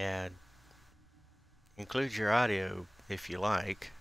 And include your audio if you like.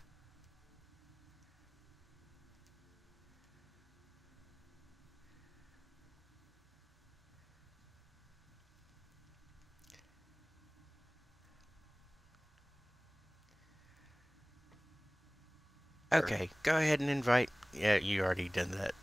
Okay, go ahead and invite. Yeah, you already done that.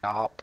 Stop.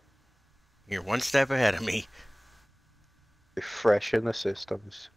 You're one step ahead of me. Refreshing the systems.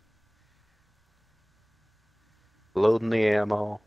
Loading the ammo.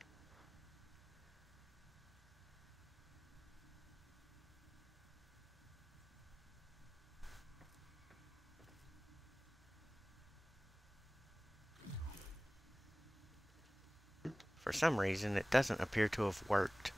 For some reason, it doesn't appear to have worked.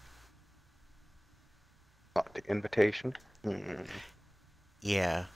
Not the invitation. Hmm. Yeah.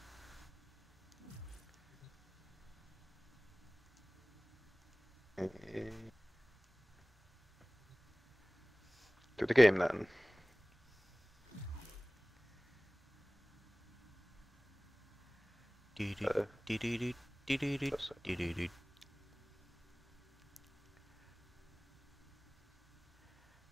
Eh. Do the game then. Do do Uh, do do do do do do that's it. do do do.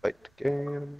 Fight the game.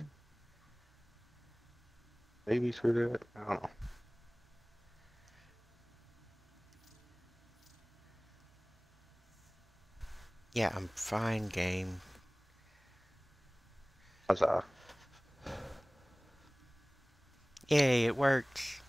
Maybe through that. I don't know. Yeah, I'm fine, game. Huzzah. Yay, it worked.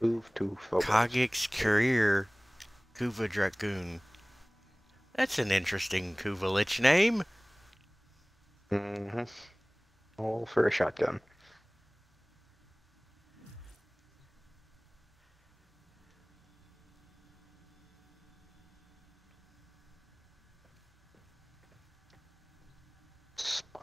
Move to Phobos. Kagix career Kuva Dragoon. That's an interesting Kuvalich name. Mm-hmm. All for a shotgun.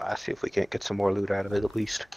Spy, see if we can't get some more loot out of it at least.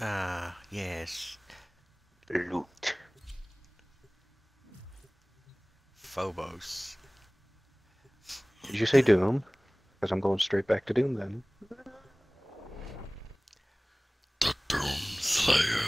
Ah, yes. Loot. Phobos. Did you say Doom? Because I'm going straight back to Doom then. The Doom Slayer.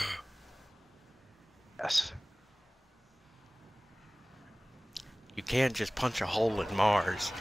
Yes. You can't just punch a hole in Mars.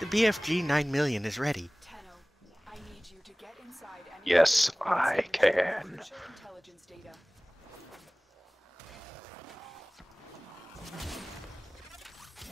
The BFG 9 million is ready. Tenno, I need you to get inside and Yes, I can. data.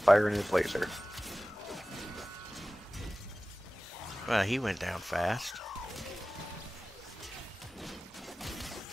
Firing his laser. Well, he went down fast.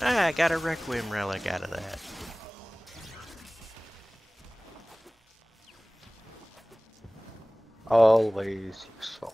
Ah, I got a Requiem relic out of that. Always useful.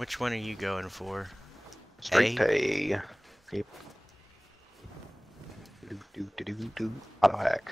Which one are you going for? Straight A? pay. Yep. Do do do do do. Auto hack.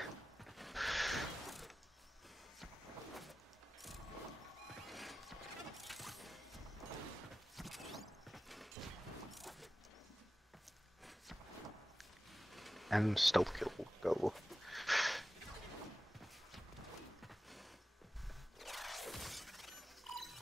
And stealth kill. Go.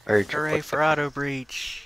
Very. Hooray for auto breach.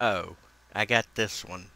Oh, I got this one.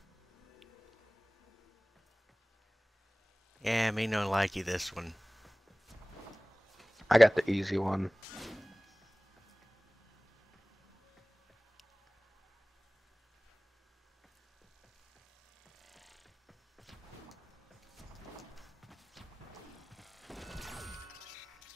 Yeah, me no likey this one. I got the easy one.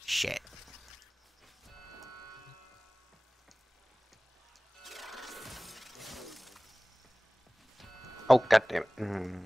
Shit. Oh, goddamn it. Mm.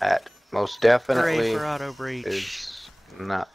That most definitely for auto breach. is not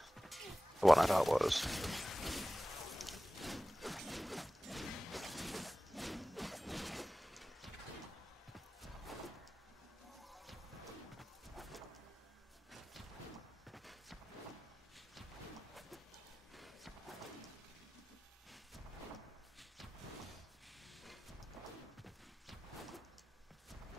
the one I thought was.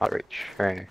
Outreach, right.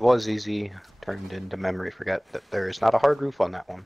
Was easy. turned into memory forget that there is not a hard roof on that one.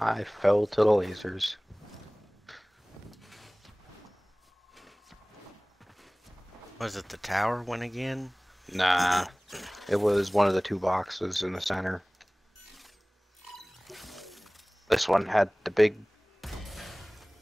I fell to the lasers. Was it the tower one again? Nah, it was one of the two boxes in the center. This one had the big,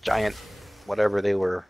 giant, whatever they were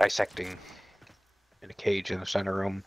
dissecting in a cage in the center room.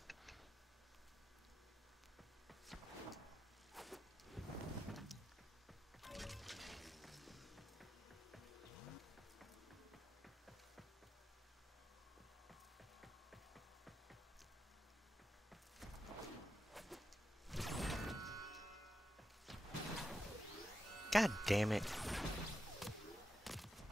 Damn it.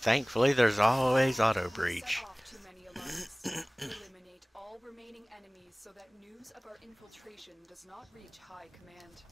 Thankfully, there's always auto breach. Set off too many alarms. Eliminate all remaining enemies so that news of our infiltration does not reach high command.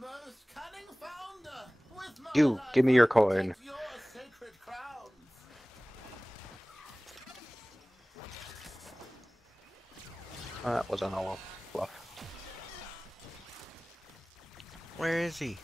Most cunning founder, with my You, give me your I coin. That wasn't all fluff. Where is he?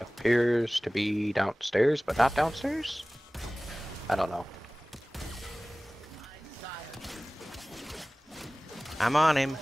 Appears to be downstairs, but not downstairs? I don't know. I'm on him.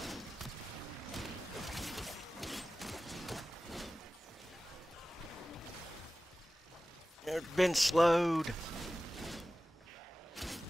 They've been slowed.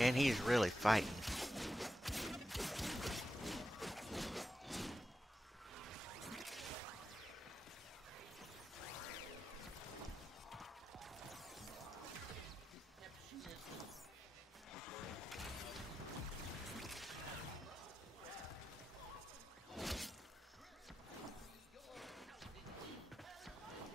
And he's really fighting.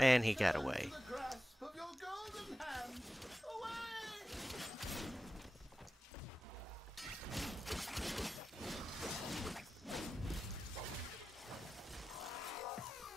And he got away. into the grasp of your golden hand. Away!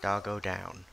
Doggo down.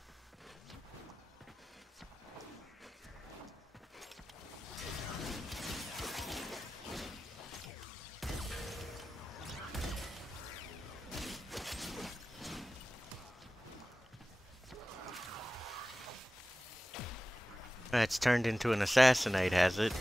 It's turned into an assassinate, has it?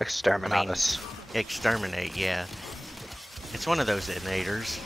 Exterminatus. Exterminate, yeah. It's one of those detonators.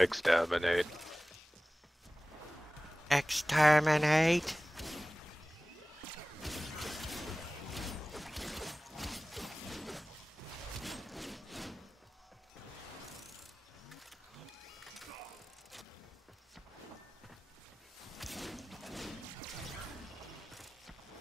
Exterminate. Exterminate.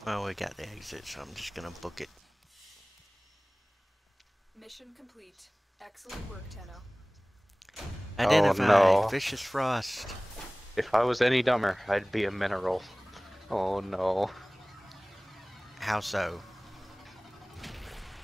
Oh, well, we got the exit, so I'm just gonna book it. Mission complete. Excellent work, Tenno. Identify oh, no. vicious frost. If I was any dumber, I'd be a mineral. Oh no. How so?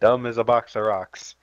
Dumb as a box of rocks.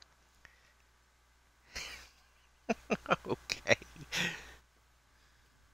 okay.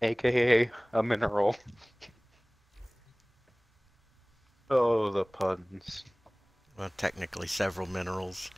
AKA a mineral. Oh, the puns. Well, technically several minerals.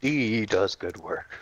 He does good work.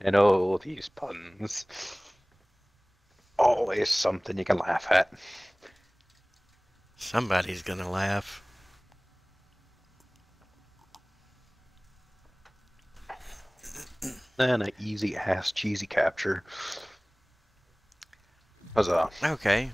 And oh, these puns. Always something you can laugh at. Somebody's gonna laugh. And an easy ass cheesy capture. Huzzah. Okay.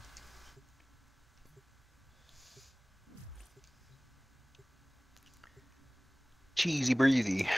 Cheesy breezy.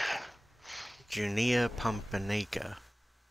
Junia pumpernickel.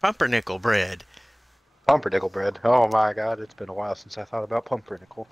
Pumpernickel bread. Pumpernickel bread. Oh my god, it's been a while since I thought about pumpernickel.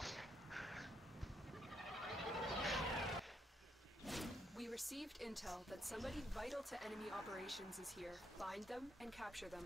We received intel that somebody vital to enemy operations is here. Find them and capture them.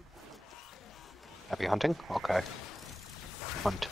Happy hunting? Okay. Hunt.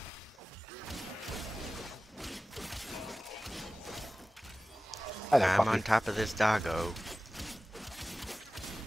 Hi there, I'm puppy. on top of this doggo.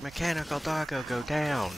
Mechanical doggo, go down.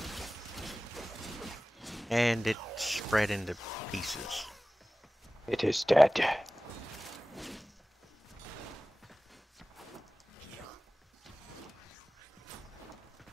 And it spread into pieces. It is dead.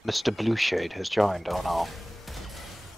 Mr. Blueshade has joined, oh no.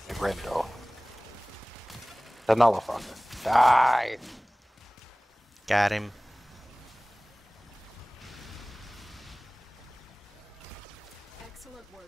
Negrendo. The Nullifucker. Die! Got him.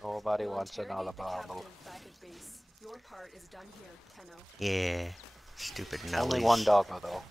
Nobody wants an interrogate the Alabama. captain back at base. Your part is done here, Tenno. Yeah. Stupid nullies. Only one doggo though.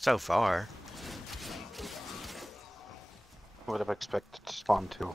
So far. Would have expected to spawn two.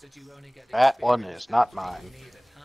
That you only get That one is not mine. need it, huh?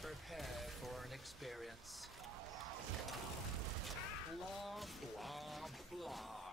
Prepare for an experience. Blah, blah, blah.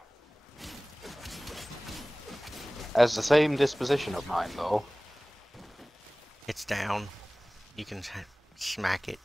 Has the same disposition of mine though. It's down. You can smack it.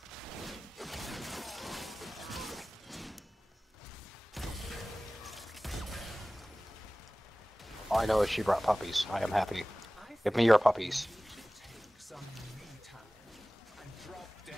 All I know is she brought puppies. I am happy. Give me your puppies. think you should take some me time and drop dead.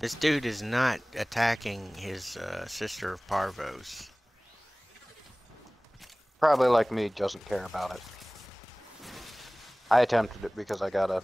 This dude is not attacking his uh, sister of Parvos. Probably like me, doesn't care about it. I attempted it because I got a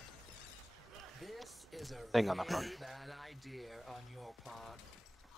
This is a Thing on the front. bad idea on your part.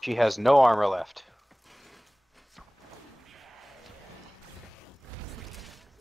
She has no armor left.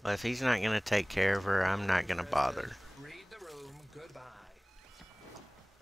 Well, if he's not gonna take care of her, I'm not gonna bother. Read the room. Goodbye.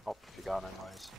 Oh, she gone anyways.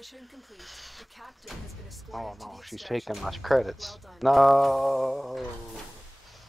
Mission complete. The captain has been oh, escorted Oh no, the she's taking my credits. Well. No.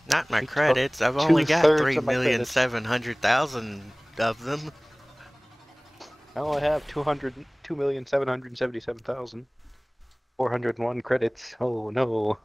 Not my He took credits. I've only got two-thirds three of my million credits. seven hundred thousand of them. I only have 200, 2,777,401 credits. Oh no.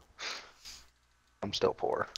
I'm still poor.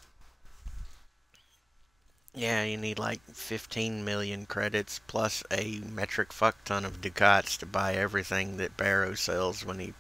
Yeah, you need like 15 million credits plus a metric fuck ton of ducats to buy everything that Baro sells when he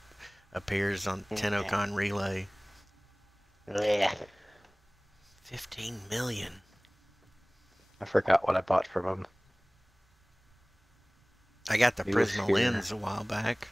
appears on TennoCon Relay. Yeah. 15 million. I forgot what I bought from him. I got the He Prisma lens a while back.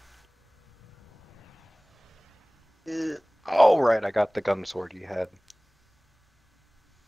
Oh right, I got the gun sword he had.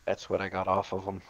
That's what I got off of him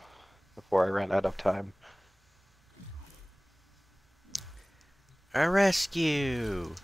before I ran out of time. A rescue!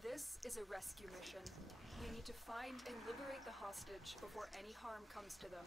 This is a rescue mission. We need to find and liberate the hostage before any harm comes to them.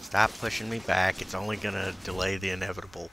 Stop pushing me back. It's only gonna delay the inevitable.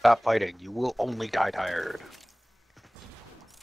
Stop fighting. You will only die tired.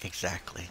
Exactly.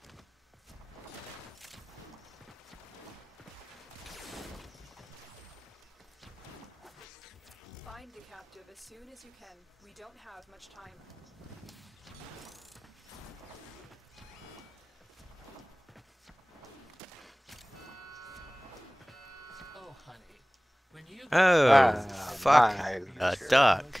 Oh, Ah, fuck. my A leisure. duck.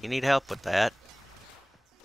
You need help with that.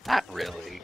Not really.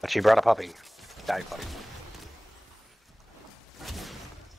But she brought a puppy. Die puppy.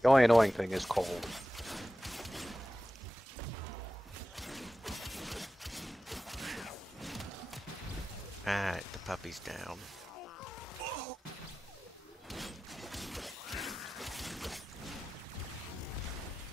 The only annoying thing is cold. Alright, the puppy's down.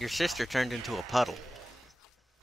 Your sister turned into a puddle.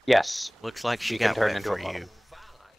Yes. Looks like she, She got turn wet into a for puddle. you.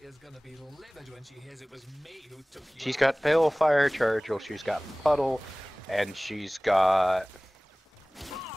Is gonna be livid when she hears it was me who took you. She's out. got Pale Fire Charge, well, she's got Puddle, and she's got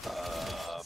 uh,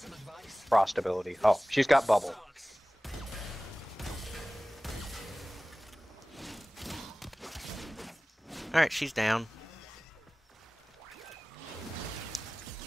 Frost ability. Oh, she's got Bubble. Alright, she's down.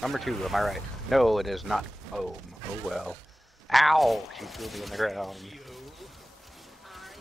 Number two, am I right? No, it is not Oh, Oh well. Ow! She threw me on the ground.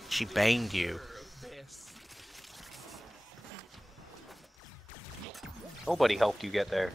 She banged you. Nobody helped you get there.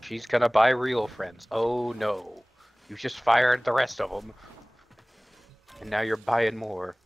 She's gonna buy real friends. Oh no. You just fired the rest of them. And now you're buying more.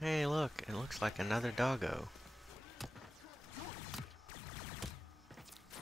Hey, look, it looks like another doggo.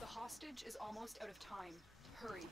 The hostage is almost out of time. Hurry.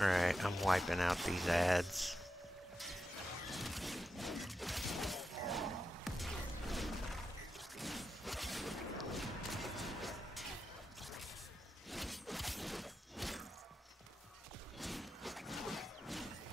Alright, I'm wiping out these ads.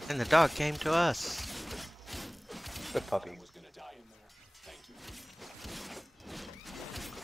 And the dog came to us. The puppy.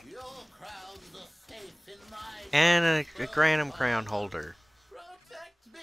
Your crowns are safe in my And a, a Granum crown holder. protect me.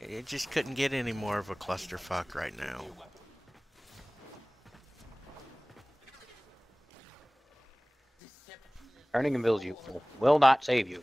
It just couldn't get any more of a clusterfuck right now. Turning invisible will, will not save you.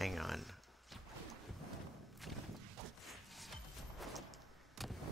Hang on.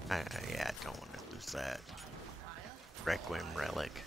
I, yeah, I don't want to lose that. Requiem relic.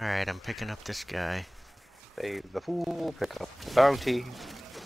Alright, I'm picking up this guy. Save the fool, pick up the bounty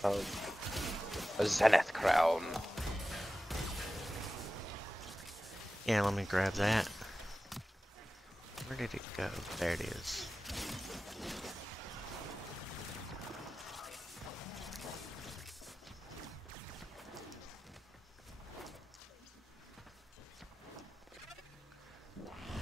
of a Zenith crown. Yeah, let me grab that. Where did it go? There it is.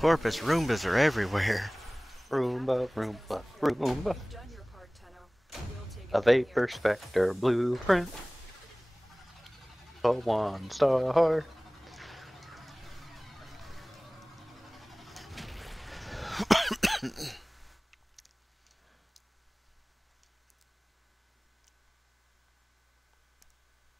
Corpus Roombas are everywhere. Roomba, Roomba, Roomba. A. Vapor Spectre blueprint. A one star.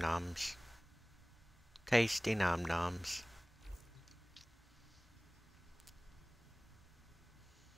Nom noms. Tasty nom noms.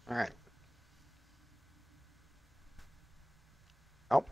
Alright. Oh.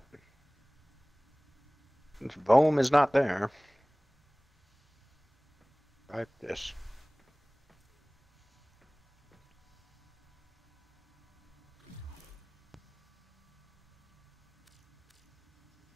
Since is not there. Try this.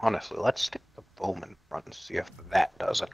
Honestly, let's stick the Front and see if that does it.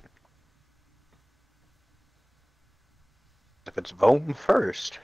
If it's Vome first,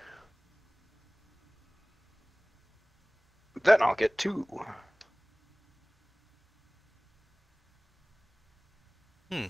then I'll get two. Hmm.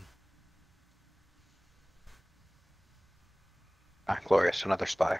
Ah, glorious, another spy.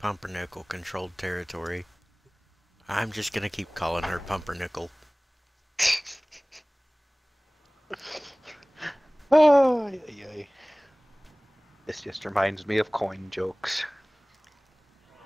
Pumpernickel controlled territory. I'm just gonna keep calling her Pumpernickel. Oh, yeah, yeah. This just reminds me of coin jokes.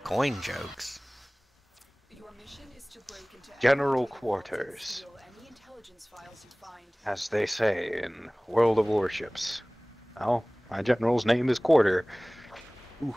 Coin jokes. Your mission is to break into General quarters. Steal any intelligence files you find. As they say in World of Warships. Well, my general's name is Quarter. Ooh.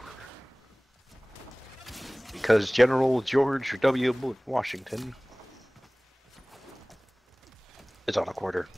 Because General George W. Washington is on a quarter.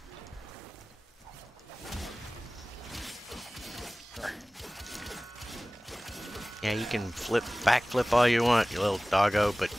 Yeah, you can flip, backflip all you want, you little doggo, but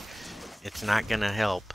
it's not gonna help.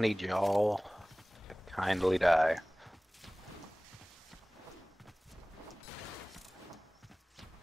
I need y'all to kindly die.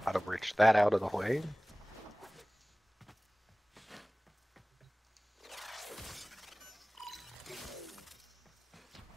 I'd reach that out of the way.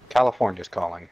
California's calling.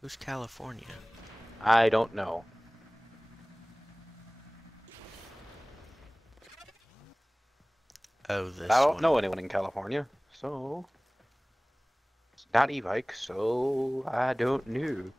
Who's California? I don't know. Oh, this I don't one. know anyone in California, so it's not Evike, so I don't know.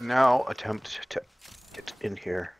Now attempt to get in here.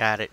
Got it.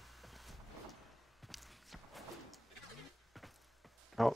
Oh.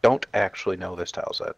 Don't actually know this tile set.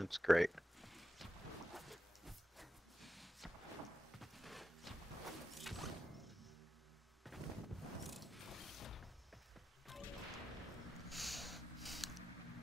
It's great.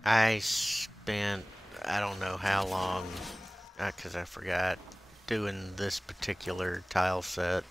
I spent, I don't know how long, uh, because I forgot, doing this particular tile set.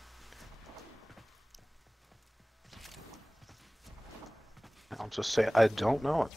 Just say I don't know it.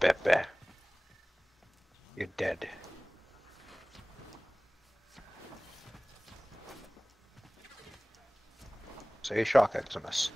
It back. You're dead. Say shock Eximus.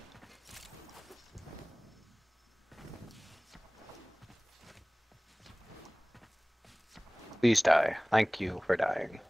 Please die. Thank you for dying.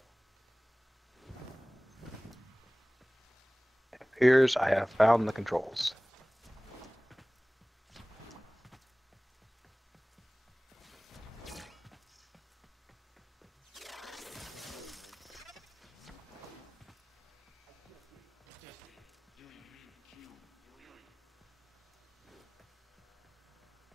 It appears I have found the controls.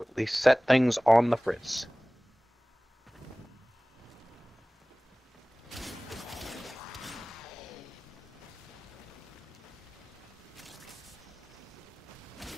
At least set things on the fritz.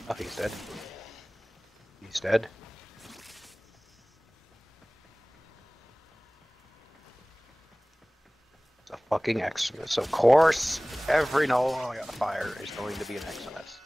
Oh, he's dead. He's dead. It's a fucking Eximus. Of course, every no I gotta fire is going to be an Eximus.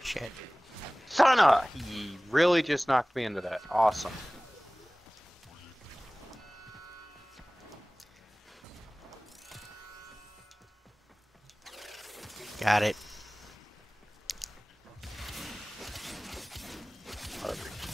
Shit. Sana! He really just knocked me into that. Awesome. Got it.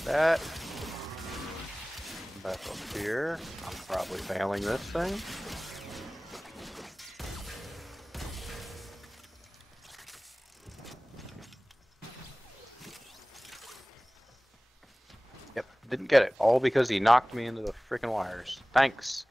That. Back up here. I'm probably failing this thing. Yep, didn't get it. All because he knocked me into the freaking wires. Thanks.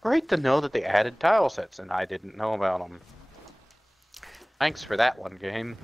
Great to know that they added tile sets and I didn't know about them. Thanks for that one, game.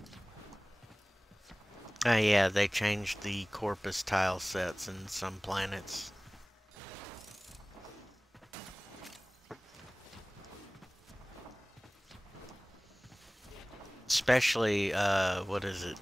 Uh, yeah, they changed the Corpus tile sets in some planets. Especially, uh, what is it?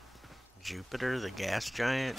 Jupiter, the gas giant?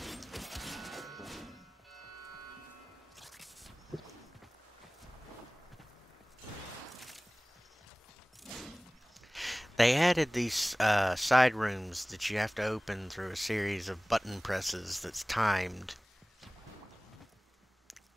They added these uh, side rooms that you have to open through a series of button presses that's timed.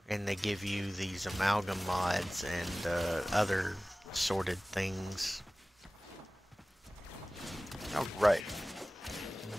And they give you these amalgam mods and uh, other sorted things. All right.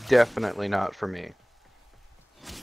Definitely not for me.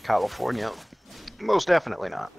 California. Most definitely not.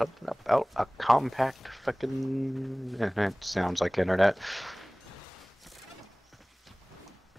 Something about a compact fucking. It sounds like internet.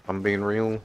I'm being real.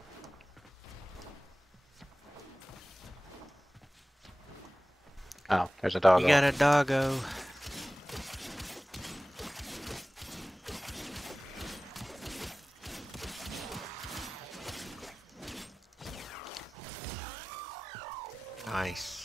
Oh, there's a dog. You got a doggo. Nice.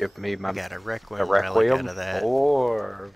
Give me my I got a a requiem, relic requiem out of that. or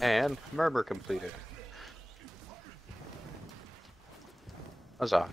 and murmur completed. Huzzah.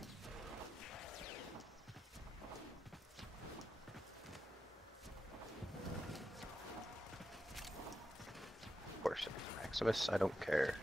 Of course Maximus, I don't care.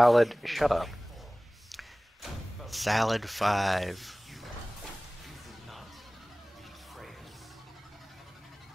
Alad, shut up. Salad 5.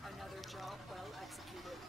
Another job well executed.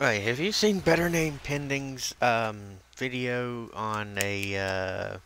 Wait, have you seen Better Name Pending's um, video on a uh,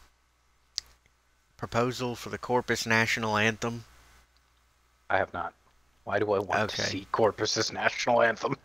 proposal for the Corpus National Anthem? I have not. Why do I want to see Corpus's national anthem?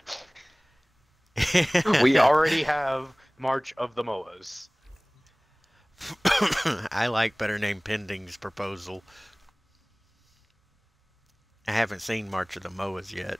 we already have March of the Moas. I like Better Name Pending's proposal. I haven't seen March of the Moas yet.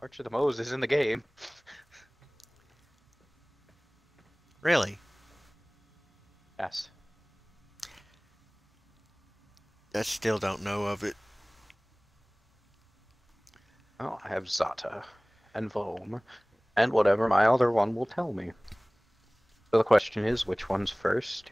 March of the Moas is in the game. Really? Yes. I still don't know of it. Oh, I have Xata and Vome and whatever my other one will tell me. So the question is, which one's first?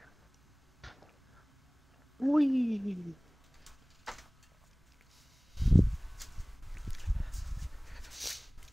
Whee!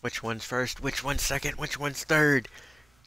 Which one's first, which one's second, which one's third?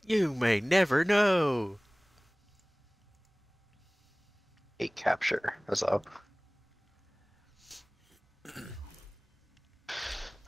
You may never know. A capture. is up.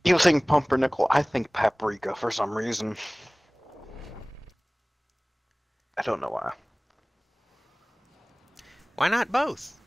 You think pumpernickel? I think paprika for some reason. I don't know why. Why not both?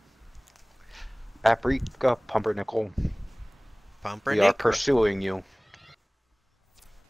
Paprika, pumpernickel. Pumpernickel. We are pursuing you.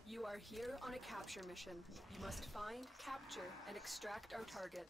You are here on a capture mission. You must find, capture, and extract our target.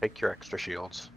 Take your extra shields.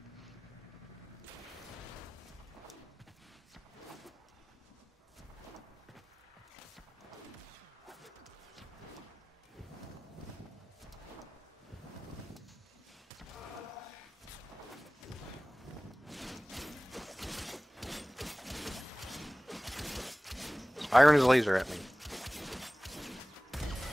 Firing his laser at me.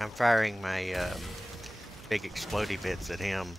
I'm firing my um, big explodey bits at him.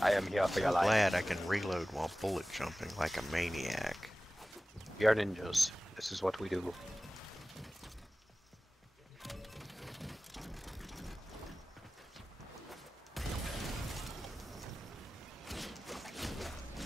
I am here for your I'm life. glad I can reload while bullet jumping like a maniac. We are ninjas. This is what we do.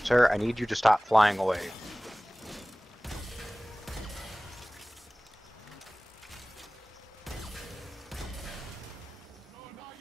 Sir, I need you to stop flying away.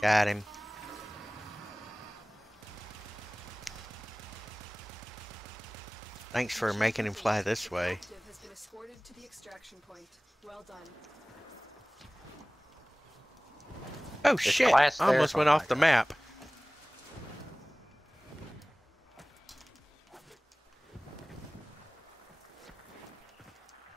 Got him. Thanks for making him fly this way. Objective has been escorted to the extraction point. Well done. Oh shit! I almost went my off the God. map.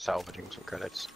Salvaging some credits.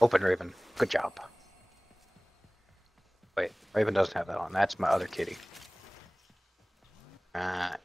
Open Raven. Good job. Wait, Raven doesn't have that on. That's my other kitty. Ah,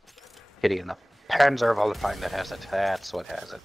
hitting the Panzer of Alpine that has it. That's what has it.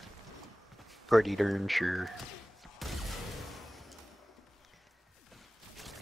Pretty darn sure.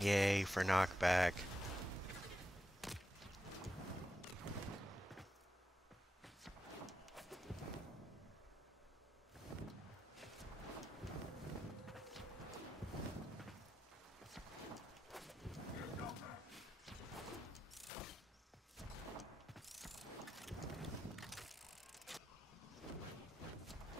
Yay for knockback.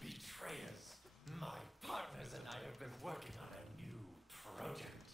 Betrayers! My partners and I have been working on a new project.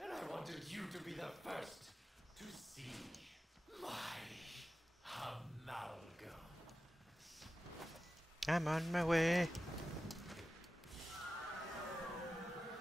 And I wanted you to be the first to see my amalgam. I'm on my way.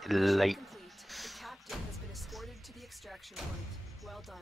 Late. The captain has been escorted to the extraction point. Well done.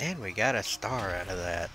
And we got a star out of that.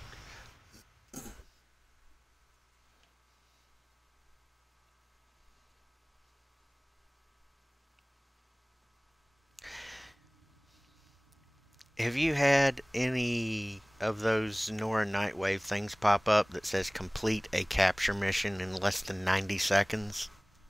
Have you had any of those Nora Nightwave things pop up that says complete a capture mission in less than 90 seconds?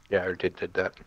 Yeah, I did, did that.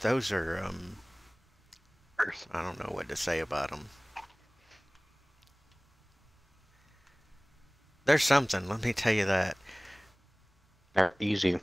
Those are, um, I don't know what to say about them. There's something, let me tell you that. They're easy.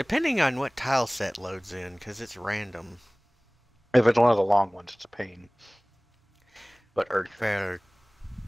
Depending on what tile set loads in, because it's random. If it's one of the long ones, it's a pain. But Earth. Well,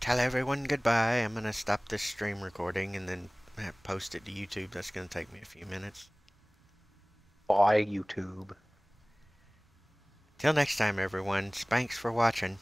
tell everyone goodbye. I'm going to stop this stream recording and then post it to YouTube. That's going to take me a few minutes. Bye, YouTube. Till next time, everyone. Thanks for watching.